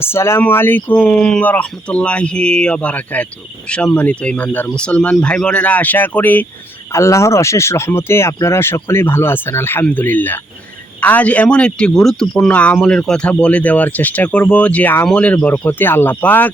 আসসালামু আলাইকুম রহমতুল্লাহি বারাকাত সম্মানিত ইমানদার মুসলমান ভাই বোনেরা আশা করি আল্লাহর অশেষ রহমতে আপনারা সকলেই ভালো আছেন, আলহামদুলিল্লাহ। আজ এমন একটি গুরুত্বপূর্ণ আমলের কথা বলে দেওয়ার চেষ্টা করব, যে আমলের বরকতে আল্লাহ পাক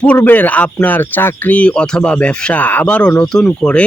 পূর্বের আপনার চাকরি অথবা ব্যবসা আবারও নতুন করে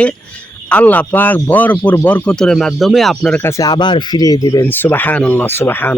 আল্লাহ পাক ভরপুর বরকতের মাধ্যমে আপনার কাছে আবার ফিরিয়ে দিবেন। সুবাহান আল্লাহ সুবাহান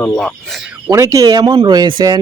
অনেকে এমন রয়েছেন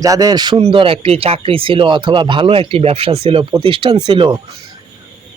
যাদের সুন্দর একটি চাকরি ছিল অথবা ভালো একটি ব্যবসা ছিল, প্রতিষ্ঠান ছিল,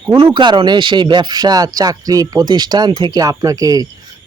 কোনো কারণে সেই ব্যবসা, চাকরি প্রতিষ্ঠান থেকে আপনাকে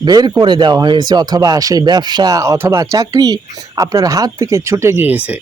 বের করে দেওয়া হয়েছে অথবা সেই ব্যবসা অথবা চাকরি আপনার হাত থেকে ছুটে গিয়েছে।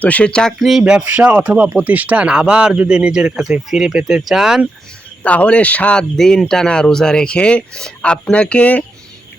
তো সে চাকরি, ব্যবসা অথবা প্রতিষ্ঠান আবার যদি নিজের কাছে ফিরে পেতে চান, তাহলে সাত দিন টানা রোজা রেখে আপনাকে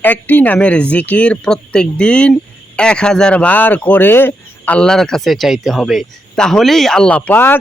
একটি নামের জিকির প্রত্যেক দিন এক হাজার বার করে আল্লাহর কাছে চাইতে হবে। তাহলেই আল্লাহ পাক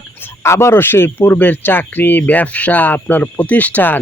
আবারও সেই পূর্বের চাকরি, ব্যবসা, আপনার প্রতিষ্ঠান,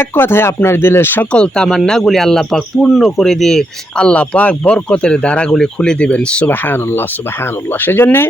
এক কথায় আপনার দিলের সকল তামান্নাগুলি আল্লাহ পাক পূর্ণ করে দিয়ে আল্লাহ পাক বরকতের দ্বারাগুলি খুলে দিবেন। সুবাহান আল্লাহ সুবাহান আল্লাহ সেজন্যে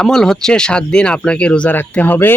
আমল হচ্ছে সাত দিন আপনাকে রোজা রাখতে হবে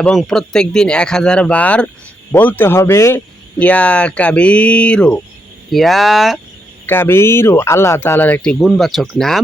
এবং প্রত্যেক দিন এক হাজার বার বলতে হবে, ইয়া কাবিরু, ইয়া কাবিরু, আল্লাহ তালার একটি গুণবাচক নাম।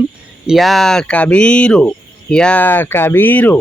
ইয়া কাবিরু ইয়া কাবিরু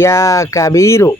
ইয়া কাবিরু।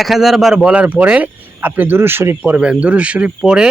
এক হাজার বার বলার পরে আপনি দুরুদ শরীফ পড়বেন। দুরুদ শরীফ পড়ে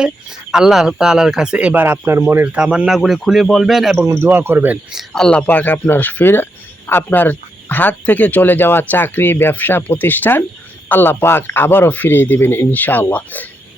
আল্লাহ তালার কাছে এবার আপনার মনের তামান্নাগুলি খুলে বলবেন এবং দোয়া করবেন। আল্লাহ পাক আপনার ফির, আপনার হাত থেকে চলে যাওয়া চাকরি, ব্যবসা, প্রতিষ্ঠান আল্লাহ পাক আবারও ফিরিয়ে দিবেন ইনশাআল্লাহ।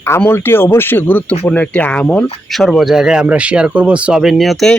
আমলটি অবশ্যই গুরুত্বপূর্ণ একটি আমল। সর্ব জায়গায় আমরা শেয়ার করব সবের নিয়তে।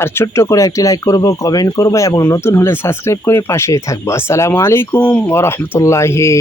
আর ছোট্ট করে একটি লাইক করব কমেন্ট করব এবং নতুন হলে সাবস্ক্রাইব করে পাশেই থাকব। আসসালামু আলাইকুম ওরহমতুল্লাহি